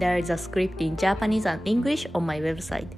There is a script in Japanese and English on my website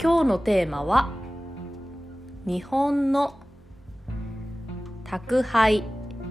今日のテーマは日本の宅配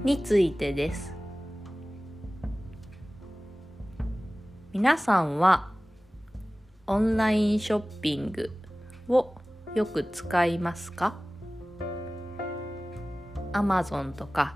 についてです皆さんはオンラインショッピングをよく使いますか Amazon とか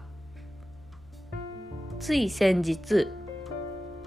つい先日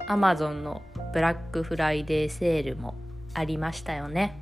Amazon のブラックフライデーセールもありましたよね。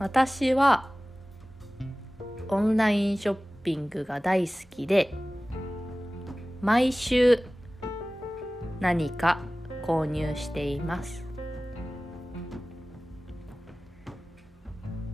私はオンラインショッピングが大好きで毎週何か購入しています。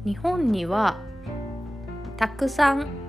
日本にはたくさん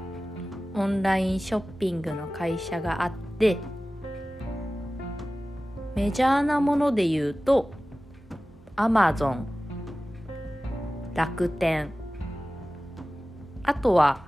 オンラインショッピングの会社があってメジャーなもので言うとアマゾン楽天あとは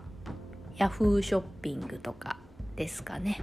ヤフーショッピングとかですかね。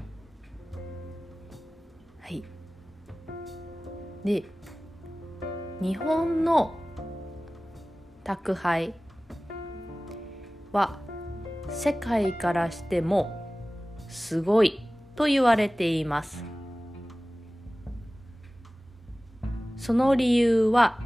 はい。で日本の宅配は世界からしてもすごいと言われています。その理由は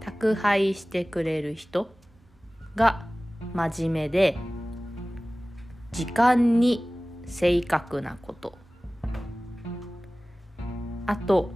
宅配してくれる人が真面目で時間に正確なこと。あと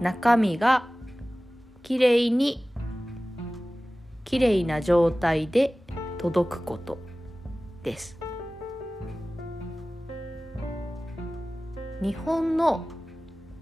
中身がきれいにきれいな状態で届くことです。日本の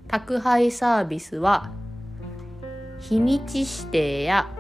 宅配サービスは日にち指定や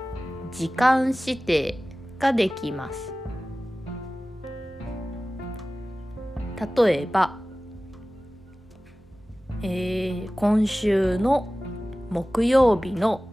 時間指定ができます。例えば、えー、今週の木曜日の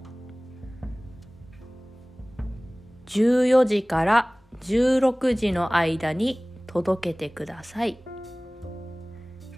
14時から16時の間に届けてください。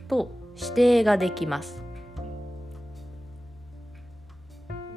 と指定ができます。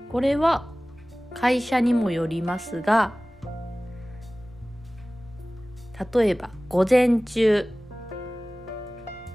これは会社にもよりますが例えば午前中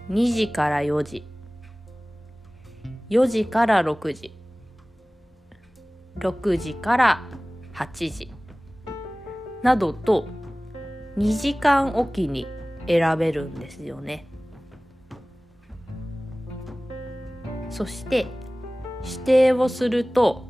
2時から4時4時から6時6時から8時などと2時間おきに選べるんですよね。そして指定をすると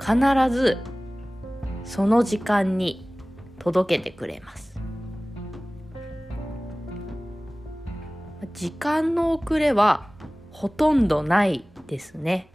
必ずその時間に届けてくれます時間の遅れはほとんどないですね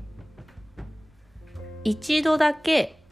一度だけ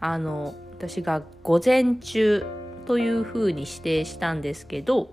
あの私が午前中というふうに指定したんですけど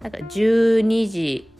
なんか12時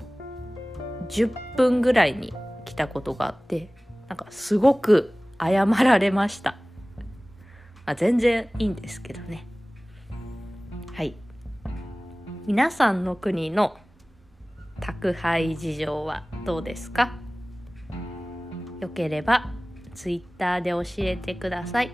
10分ぐらいに来たことがあってなんかすごく謝られました、まあ、全然いいんですけどね。はい。皆さんの国の宅配事情はどうですか？よければツイッターで教えてください。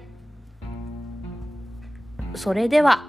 それでは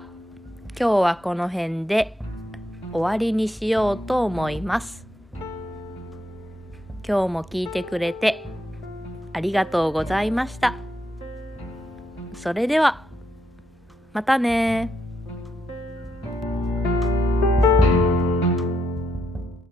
今日はこの辺で終わりにしようと思います。今日も聞いてくれてありがとうございました。それではまたね